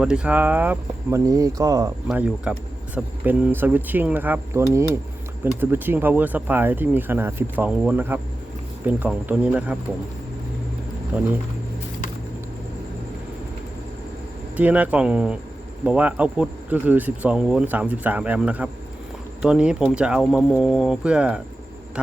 วัสดีครับ วันนี้ก็มาอยู่กับเป็นสวิตชิ่งนะครับ ตัวนี้เป็นสวิตชิ่งพาวเวอร์สปายที่มีขนาด 12 โวลต์นะครับ เป็นกล่องตัวนี้นะครับผม ตัวนี้ ที่หน้ากล่องบอกว่าเอาพุทก็คือ 12 โวลต์ 33 แอมป์นะครับ ตัวนี้ผมจะเอามาโมเพื่อท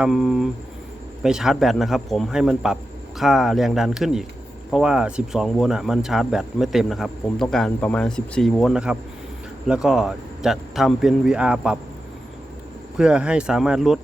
ำไปชาร์จแบตนะครับผมให้มันปรับค่าแรงดันขึ้นอีก เพราะว่า 12 โวลต์อะมันชาร์จแบตไม่เต็มนะครับ ผมต้องการประมาณ 14 โวลต์นะครับ แล้วก็จะทำเป็น VR ปรับ เพื่อให้สามารถลด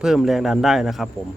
เพิ่มแรงดันได้นะครับผม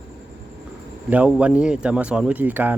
แล้ววันนี้จะมาสอนวิธีการ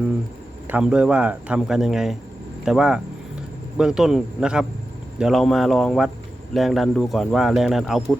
ทำด้วยว่าทำกันยังไง แต่ว่าเบื้องต้นนะครับ เดี๋ยวเรามาลองวัดแรงดันดูก่อนว่าแรงดันเอาพุท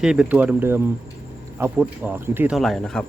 ที่เป็นตัวเดิมๆเอาพุทออกอยู่ที่เท่าไหร่นะครับ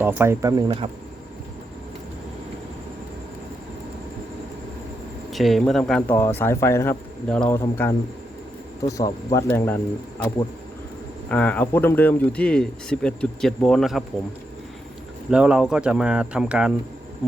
ต่อไฟแป๊บหนึ่งนะครับ โอ เคเมื่อทำการต่อสายไฟนะครับ เดี๋ยวเราทำการทดสอบวัดแรงดันเอาพุทอ่าเอาพุทเดิมๆอยู่ที่ 11.7 โวลต์นะครับผม แล้วเราก็จะมาทำการ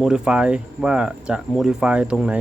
modify ว่าจะ modify ตรงไหน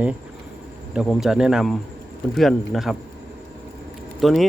เดี๋ยวผมจะแนะนำเพื่อนๆนะครับ ตัวนี้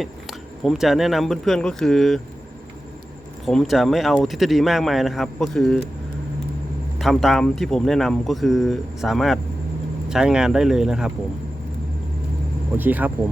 ผมจะแนะนำเพื่อนๆก็คือ ผมจะไม่เอาทฤษฎีมากมายนะครับ ก็คือทำตามที่ผมแนะนำก็คือสามารถ ใช้งานได้เลยนะครับผม โอเคครับผม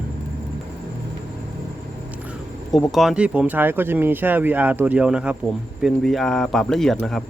อุปกรณ์ที่ผมใช้ก็จะมีแค่ VR ตัวเดียวนะครับผม เป็น VR ปรับละเอียดนะครับ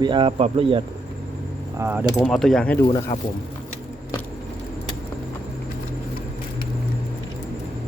VR ปรับละเอียดเดี๋ยวผมเอาตัวอย่างให้ดูนะครับผม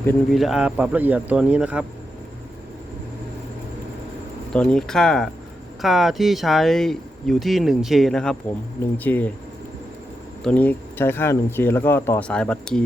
เป็น VR ปรับละเอียดตัวนี้นะครับ ตัวนี้ค่าค่าที่ใช้อยู่ที่ 1K นะครับผม 1K ตัวนี้ใช้ค่า 1K แล้วก็ต่อสายบัตรจี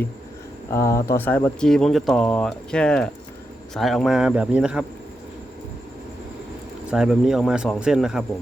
อ่าต่อสายบัตรจีผมจะต่อแค่สายออกมาแบบนี้นะครับ สายแบบนี้ออกมา 2 เส้นนะครับผม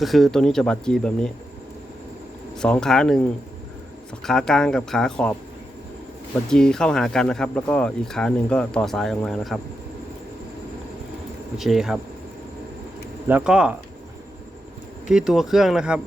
ก็คือตัวนี้จะบัตรจีแบบนี้ 2 ขาหนึ่งขากลางกับขาขอบบัตรจีเข้าหากันนะครับ แล้วก็อีกขาหนึ่งก็ต่อสายออกมานะครับโอเคครับ แล้วก็ที่ตัวเครื่องนะครับ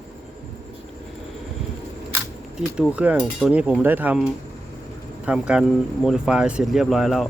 ที่ตัวเครื่องตัวนี้ผมได้ทำทำการ modify เสร็จเรียบร้อยแล้ว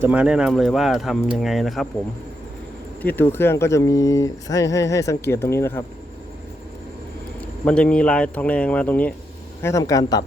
จะมาแนะนำเลยว่าทำยังไงนะครับ ผม ที่ตัวเครื่องก็จะมีให้ให้ให้สังเกตตรงนี้นะครับ มันจะมีลายทองแดงมาตรงนี้ ให้ทำการตัด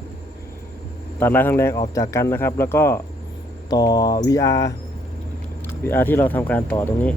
ตัดลายทองแดงออกจากกันนะครับ แล้วก็ต่อ VR VR ที่เราทำการต่อตรงนี้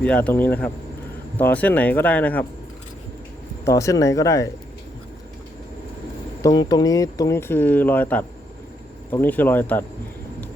VR ตรงนี้นะครับ ต่อเส้นไหนก็ได้นะครับ ต่อเส้นไหนก็ได้ ตรงตรงนี้ตรงนี้คือรอยตัด ตรงนี้คือรอยตัด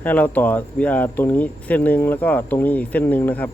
ให้เราต่อ VR ตรงนี้เส้นหนึ่งแล้วก็ตรงนี้อีกเส้นหนึ่งนะครับ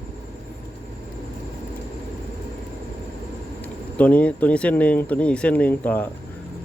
ตัวนี้ตัวนี้เส้นหนึ่งตัวนี้อีกเส้นหนึ่งต่อ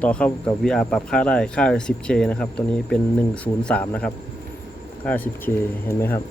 ต่อเข้ากับ VR ปรับค่าได้ค่า 10K นะครับ ตัวนี้เป็น 103 นะครับ ค่า 10K เห็นไหมครับ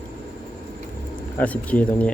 ค่า 10K ตรงนี้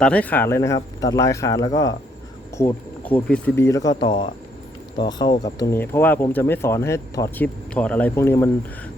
ตัดให้ขาดเลยนะครับ ตัดลายขาดแล้วก็ขูด ขูด PCB แล้วก็ต่อต่อเข้ากับตรงนี้ เพราะว่าผมจะไม่สอนให้ถอดชิปถอดอะไร พวกนี้มัน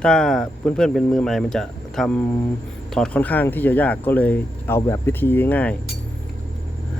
ถ้าเพื่อนๆเป็นมือใหม่มันจะทำถอดค่อนข้างที่จะยากก็เลยเอาแบบวิธีง่าย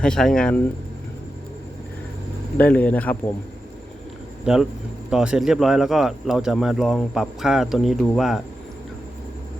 ให้ใช้งานได้เลยนะครับผม เดี๋ยวต่อเสร็จเรียบร้อยแล้วก็เราจะมาลองปรับค่าตัวนี้ดูว่า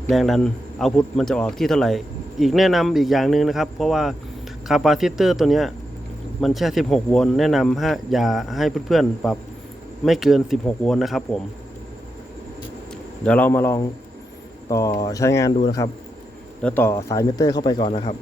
แรงดันเอาพุทมันจะออกที่เท่าไหร่ อีกแนะนำอีกอย่างหนึ่งนะครับ เพราะว่าคาปาซิเตอร์ตัวนี้ มันแค่16 โวลต์แนะนำให้อย่าให้เพื่อนๆปรับไม่เกิน 16 โวลต์นะครับผม เดี๋ยวเรามาลองต่อใช้งานดูนะครับเดี๋ยวต่อสายมิเตอร์เข้าไปก่อนนะครับ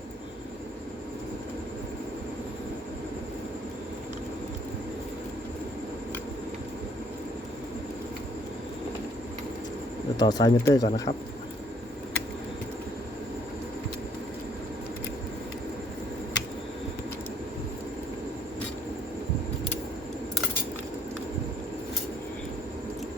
เดี๋ยวต่อสายมิเตอร์ก่อนนะครับ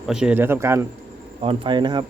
โอเค เดี๋ยวทำการออนไฟนะครับ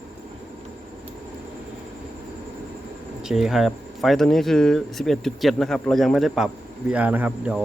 โอเคครับ ไฟตัวนี้คือ 11.7 นะครับ เรายังไม่ได้ปรับ VR นะครับ เดี๋ยว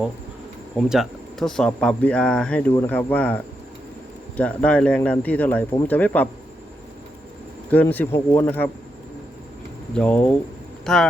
ผมจะทดสอบปรับ VR ให้ดูนะครับว่าจะได้แรงดันที่เท่าไหร่ ผมจะไม่ปรับเกิน 16 โวลต์นะครับ เดี๋ยวถ้า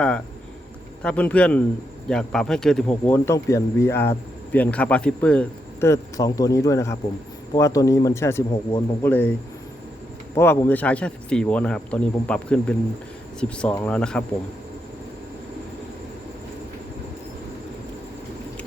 ถ้าเพื่อนๆ อยากปรับให้เกิน 16 โวลต์ต้องเปลี่ยน VR เปลี่ยนคาปาซิเตอร์เตอร์สองตัวนี้ด้วยนะครับผม เพราะว่าตัวนี้มันแค่16 โวลต์ผมก็เลย เพราะว่าผมจะใช้แค่ 14 โวลต์นะครับ ตอนนี้ผมปรับขึ้นเป็น 12 แล้วนะครับผม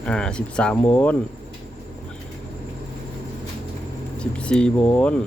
อ่า 13 โวลต์ 14 โวลต์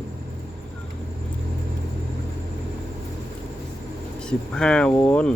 15 โวลต์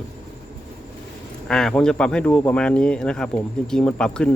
อ่าผมจะปรับให้ดูประมาณนี้นะครับผมจริงๆมันปรับขึ้น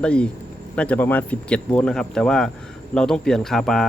ได้อีกน่าจะประมาณ 17 โวลต์นะครับ แต่ว่า เราต้องเปลี่ยนคาปา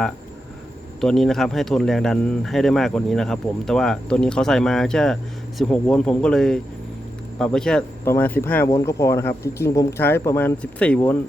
ตัวนี้นะครับ ให้ทนแรงดันให้ได้มากกว่านี้นะครับ ผมแต่ว่าตัวนี้เขาใส่มาแค่ 16 โวลต์ผมก็เลยปรับไปแค่ประมาณ 15 โวลต์ก็พอนะครับ จริงๆผมใช้ประมาณ 14 โวลต์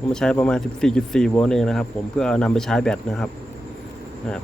ผมใช้ประมาณ 14.4 โวลต์เองนะครับ ผมเพื่ออานำไปใช้แบตนะครับ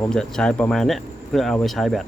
ผมจะใช้ประมาณเนี้ยเพื่อเอาไปใช้แบต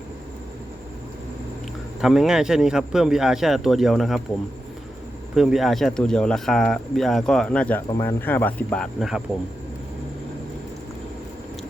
ทำง่ายๆแค่นี้ครับเพิ่ม VR แค่ตัวเดียวนะครับ ผมเพิ่ม VR แค่ตัวเดียวราคา VR ก็น่าจะประมาณ 5 บาท 10 บาทนะครับผม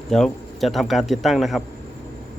เดี๋ยวจะทำการติดตั้งนะครับ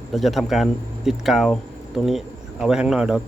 เราจะทำการติดกาวตรงนี้เอาไว้ข้างนอกเดี๋ยว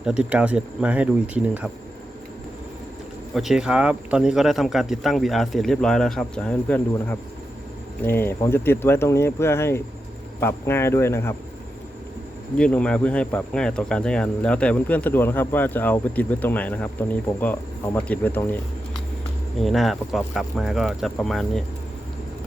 เดี๋ยวติดกาวเสร็จมาให้ดูอีกทีหนึ่งครับ โอเคครับ ตอนนี้ก็ได้ทำการติดตั้ง VR เสร็จเรียบร้อยแล้วครับ จะให้เพื่อนๆดูนะครับ นี่ผมจะติดไว้ตรงนี้เพื่อให้ปรับง่ายด้วยนะครับ ยื่นลงมาเพื่อให้ปรับง่ายต่อการใช้งาน แล้วแต่เพื่อนๆสะดวกนะครับ ว่าจะเอาไปติดไว้ตรงไหนนะครับ ตรงนี้ผมก็เอามาติดไว้ตรงนี้ นี่หน้าประกอบกลับมาก็จะประมาณนี้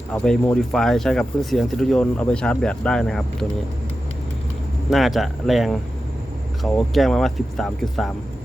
เอาไปโมดิฟายใช้กับเครื่องเสียงติดรถยนต์เอาไปชาร์จแบตได้นะครับ ตัวนี้ น่าจะแรงเขาแจ้งมาว่า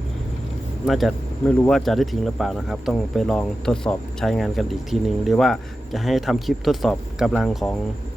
13.3 น่าจะไม่รู้ว่าจะได้ถึงหรือเปล่านะครับ ต้องไปลองทดสอบใช้งานกันอีกทีหนึ่งหรือว่าจะให้ทำคลิปทดสอบกำลังของ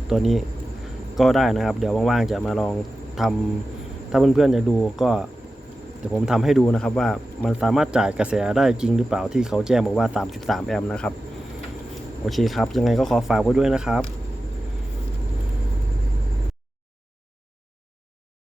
ตัวนี้ก็ได้นะครับ เดี๋ยวว่างๆจะมาลองทำถ้าเพื่อนๆอยากดูก็เดี๋ยวผมทำให้ดูนะครับว่ามันสามารถจ่ายกระแสได้จริงหรือเปล่าที่เขาแจ้งบอกว่า 3.3 แอมป์นะครับ โอเคครับ ยังไงก็ขอฝากไว้ด้วยนะครับ